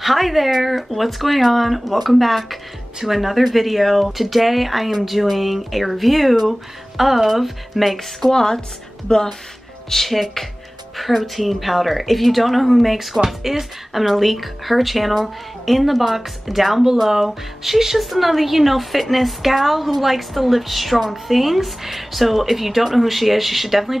Hi there, what's going on? Welcome back to another video. Today I am doing a review of Meg Squat's Buff Chick protein powder. If you don't know who Meg Squats is, I'm gonna link her channel in the box down below. She's just another, you know, fitness gal who likes to lift strong things. So if you don't know who she is, you should definitely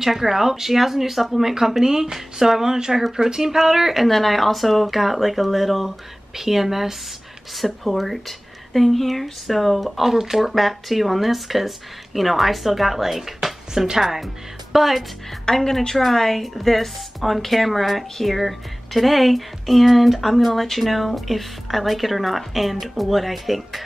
check her out. She has a new supplement company, so I wanna try her protein powder, and then I also got like a little PMS support thing here. So I'll report back to you on this because, you know, I still got like some time but I'm gonna try this on camera here today and I'm gonna let you know if I like it or not and what I think.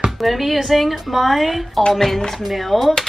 I'm gonna be using my almond milk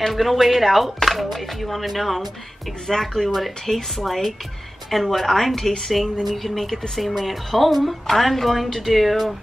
and I'm gonna weigh it out so if you want to know exactly what it tastes like and what I'm tasting then you can make it the same way at home. I'm going to do,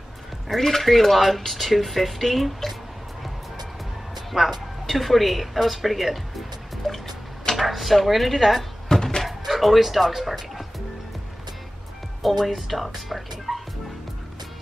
I already pre-logged 250. Wow, 248, that was pretty good. So we're gonna do that. Always dogs barking. Always dogs barking.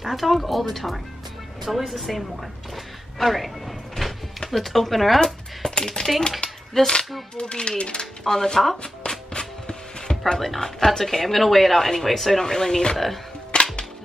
That dog all the time. It's always the same one. All right, let's open her up. You think this scoop will be on the top? Probably not. That's okay. I'm gonna weigh it out anyway, so I don't really need the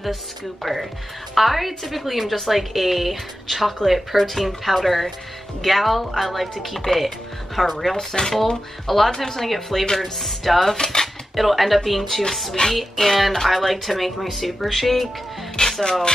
the scooper. I typically am just like a chocolate protein powder gal. I like to keep it real simple. A lot of times when I get flavored stuff, it'll end up being too sweet and I like to make my super shake. So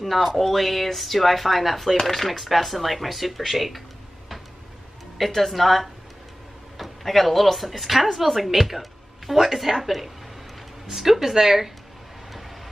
not always do I find that flavors mix best in like my super shake. It does not. I got a little, it kind of smells like makeup. What is happening? Scoop is there.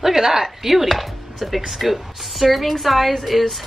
Look at that, beauty. It's a big scoop. Serving size is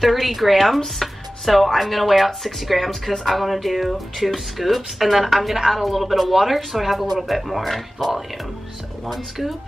30 grams. So I'm gonna weigh out 60 grams because I wanna do two scoops. And then I'm gonna add a little bit of water so I have a little bit more volume. So one scoop,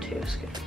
two scoops,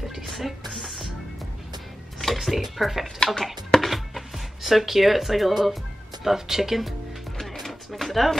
56, 60, perfect, okay. So cute, it's like a little buff chicken. All right, let's mix it up.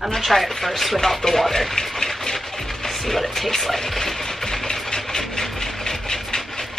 I'm gonna try it first without the water see what it tastes like.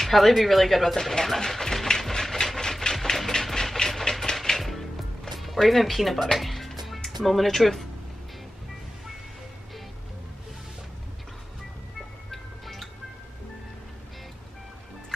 Probably be really good with a banana. Or even peanut butter. Moment of truth.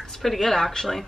It's pretty good actually.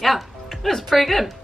Yeah, it's pretty good.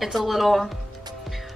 It's a little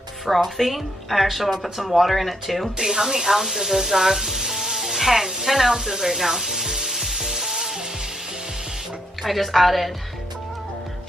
frothy. I actually want to put some water in it too. See, how many ounces is that? 10. 10 ounces right now. I just added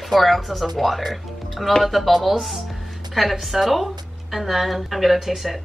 4 ounces of water. I'm going to let the bubbles kind of settle and then I'm going to taste it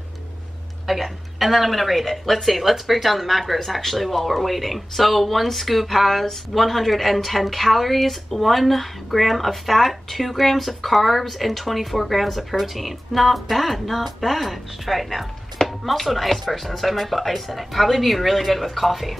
again and then I'm gonna rate it. Let's see, let's break down the macros actually while we're waiting. So one scoop has 110 calories, one gram of fat, two grams of carbs, and 24 grams of protein. Not bad, not bad. Let's try it now. I'm also an ice person, so I might put ice in it. Probably be really good with coffee.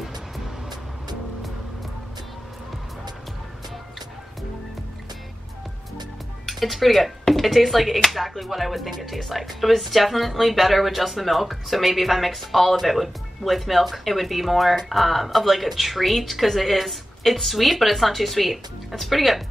It's pretty good. It tastes like exactly what I would think it tastes like. It was definitely better with just the milk. So maybe if I mixed all of it with, with milk, it would be more um, of like a treat because it is, it's sweet, but it's not too sweet. It's pretty good.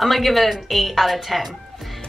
I'm gonna give it an 8 out of 10.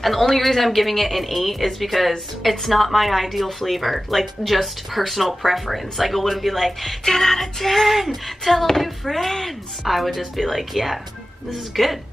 And the only reason I'm giving it an 8 is because it's not my ideal flavor. Like, just personal preference. Like, it wouldn't be like, 10 out of 10! Tell all your friends! I would just be like, yeah, this is good.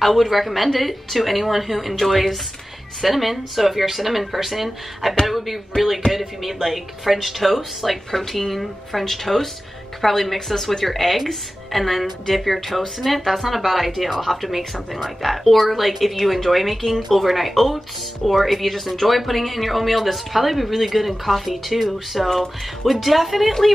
I would recommend it to anyone who enjoys cinnamon. So if you're a cinnamon person, I bet it would be really good if you made like French toast, like protein French toast. Could probably mix this with your eggs and then dip your toast in it, that's not a bad idea. I'll have to make something like that. Or like if you enjoy making overnight oats or if you just enjoy putting it in your oatmeal, this would probably be really good in coffee too. So would definitely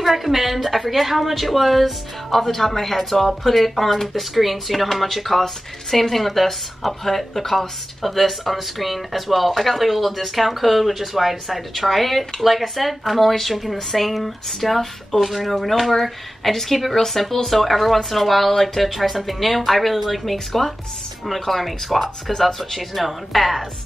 recommend, I forget how much it was off the top of my head, so I'll put it on the screen so you know how much it costs. Same thing with this, I'll put the cost of this on the screen as well. I got like a little discount code, which is why I decided to try it. Like I said, I'm always drinking the same stuff over and over and over. I just keep it real simple so every once in a while I like to try something new. I really like Meg Squats. I'm gonna call her Meg Squats because that's what she's known as.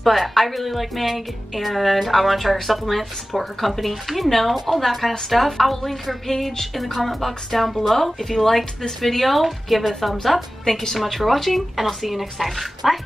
But I really like Meg and I want to try her supplements, support her company, you know, all that kind of stuff. I will link her page in the comment box down below. If you liked this video, give it a thumbs up. Thank you so much for watching and I'll see you next time. Bye.